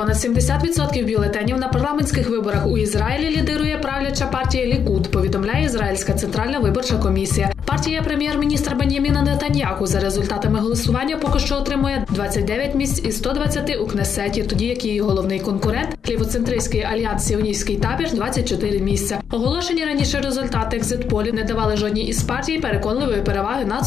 понад 70% бюлетенів на парламентських виборах у Ізраїлі лідирує правляча партія Лікут. Повідомляє Ізраїльська центральна виборча комісія. Партія прем'єр-міністра Бен'яміна Нетаньяху за результатами голосування поки що отримує 29 місць із 120 у Кнесеті, тоді як її головний конкурент лівоцентристський альянс Сіонійський табір 24 місця. Оголошені раніше результати екзитполів не давали жодній із партій переконливої переваги над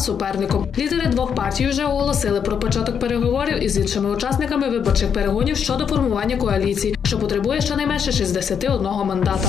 суперником. Лідери двох партій вже оголосили про початок переговорів із іншими учасниками виборчих перегонів щодо формування коаліції, що потребує щонайменше 61 мандата.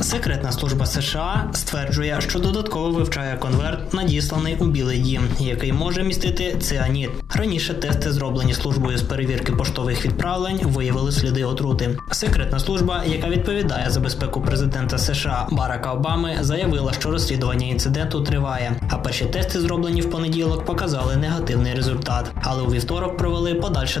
Секретна служба США стверджує, що додатково вивчає конверт, надісланий у Білий Дім, який може містити цианіт. Раніше тести, зроблені службою з перевірки поштових відправлень, виявили сліди отрути. Секретна служба, яка відповідає за безпеку президента США Барака Обами, заявила, що розслідування інциденту триває. А перші тести, зроблені в понеділок, показали негативний результат. Але у вівторок провели подальше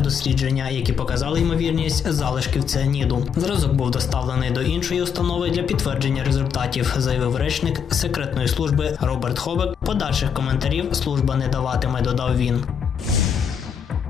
дослідження, які показали ймовірність залишків цианіду. Зразок був доставлений до іншої установи для підтвердження результатів, заявив речник секретної служби Роберт Хобек. Подальших коментарів служба не даватиме, додав він.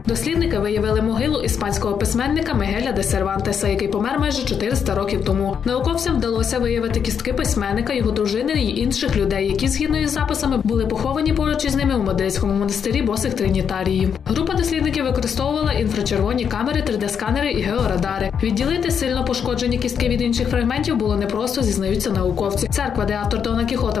Дослідники виявили могилу іспанського письменника Мигеля де Сервантеса, який помер майже 400 років тому. Науковцям вдалося виявити кістки письменника, його дружини і інших людей, які згідно із записами були поховані поруч із ними у мадридському монастирі босих тринітаріїв. Група дослідників використовувала інфрачервоні камери, 3D-сканери і георадари. Відділити сильно пошкоджені кістки від інших фрагментів було непросто, зізнаються науковці. Церква, де автор Дона Кіхота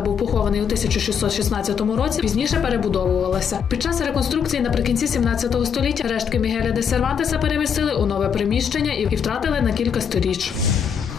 був похований у 1616 році, пізніше перебудовувалася. Під час реконструкції наприкінці 17 століття рештки Мігеля де Сервантеса перемістили у нове приміщення і втратили на кілька сторіч.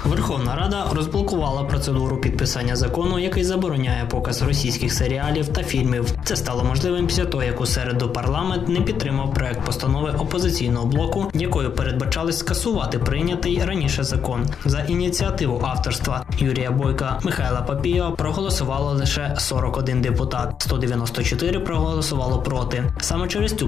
Верховна Рада розблокувала процедуру підписання закону, який забороняє показ російських серіалів та фільмів. Це стало можливим після того, як у середу парламент не підтримав проект постанови опозиційного блоку, якою передбачалось скасувати прийнятий раніше закон. За ініціативу авторства Юрія Бойка Михайла Папієва проголосувало лише 41 депутат, 194 проголосувало проти. Саме через цю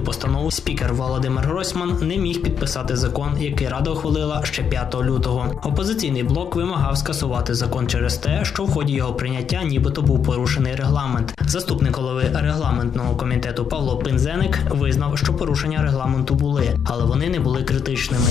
постанову спікер Володимир Гройсман не міг підписати закон, який рада ухвалила ще 5 лютого. Опозиційний блок вимагав скасувати закон через те, що в ході його прийняття нібито був порушений регламент. Заступник голови регламентного комітету Павло Пинзеник визнав, що порушення регламенту були, але вони не були критичними.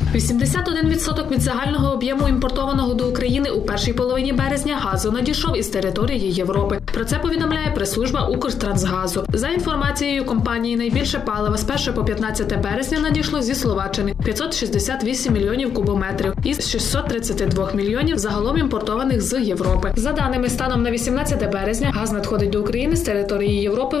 81% від загального об'єму імпортованого до України у першій половині березня газу надійшов із території Європи. Про це повідомляє прес-служба Укртрансгазу. За інформацією компанії, найбільше палива з 1 по 15 березня надійшло зі Словаччини 568 мільйонів кубометрів із 632 мільйонів загалом імпортованих з Європи. За даними станом на 18 березня, газ надходить до України з території Європи в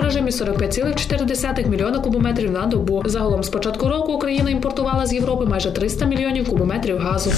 режимі 45,4 мільйона кубометрів на добу. Загалом з початку року Україна імпортувала з Європи майже 300 мільйонів кубометрів газу.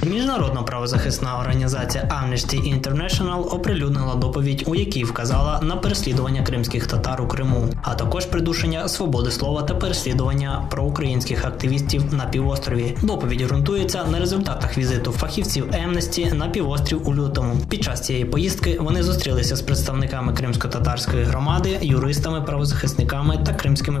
Міжнародна правозахисна організація Amnesty International оприлюднила доповідь, у якій вказала на переслідування кримських татар у Криму, а також придушення свободи слова та переслідування проукраїнських активістів на півострові. Доповідь ґрунтується на результатах візиту фахівців Amnesty на півострів у лютому. Під час цієї поїздки вони зустрілися з представниками кримсько-татарської громади, юристами, правозахисниками та кримськими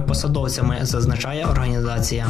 посадовцями, зазначає організація.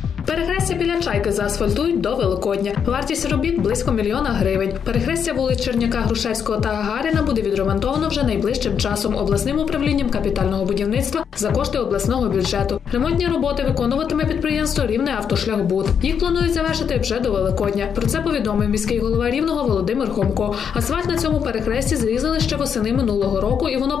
Перехрестя біля чайки заасфальтують до Великодня. Вартість робіт близько мільйона гривень. Перехрестя вулиць Черняка, Грушевського та Гагаріна буде відремонтовано вже найближчим часом обласним управлінням капітального будівництва за кошти обласного бюджету. Ремонтні роботи виконуватиме підприємство Рівне автошляхбуд. Їх планують завершити вже до Великодня. Про це повідомив міський голова рівного Володимир Хомко. Асфальт на цьому перехресті зрізали ще восени минулого року, і воно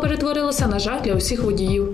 перетворилося на жах для усіх водіїв.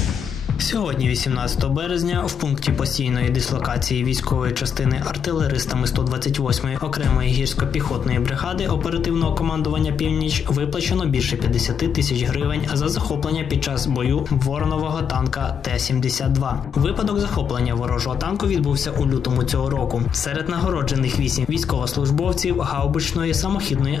Сьогодні, 18 березня, в пункті постійної дислокації військової частини артилеристами 128-ї окремої гірсько-піхотної бригади оперативного командування Північ виплачено більше 50 тисяч гривень за захоплення під час бою воронового танка Т-72. Випадок захоплення ворожого танку відбувся у лютому цього року. Серед нагороджених вісім військовослужбовців гаубичної самохідної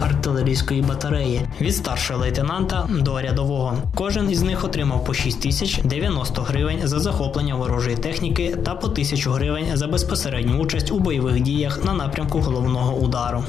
артилерійської батареї від старшого лейтенанта до рядового. Кожен із них отримав по 6 тисяч 90 гривень за захоплення ворожої техніки та по 1000 гривень за безпосередню участь у бойових діях на напрямку головного удару.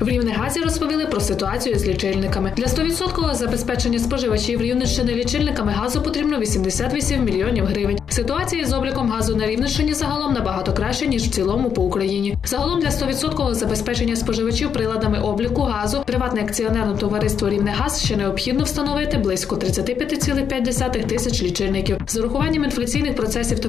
В Рівнегазі розповіли про ситуацію з лічильниками. Для 100% забезпечення споживачів Рівненщини лічильниками газу потрібно 88 мільйонів гривень. Ситуація з обліком газу на Рівненщині загалом набагато краще ніж в цілому по Україні. Загалом для 100% забезпечення споживачів приладами обліку газу приватне акціонерне товариство Рівнегаз ще необхідно встановити близько 35,5 тисяч лічильників. З урахуванням інфляційних процесів та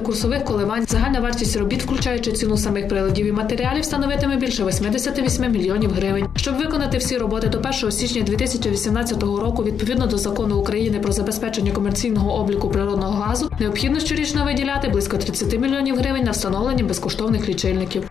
курсових коливань загальна вартість робіт, включаючи ціну самих приладів і матеріалів, становитиме більше 88 мільйонів гривень. Щоб виконати всі роботи до 1 січня 2018 року, відповідно до закону України про забезпечення комерційного обліку природного газу, необхідно щорічно виділяти близько 30 мільйонів гривень на встановлення безкоштовних лічильників.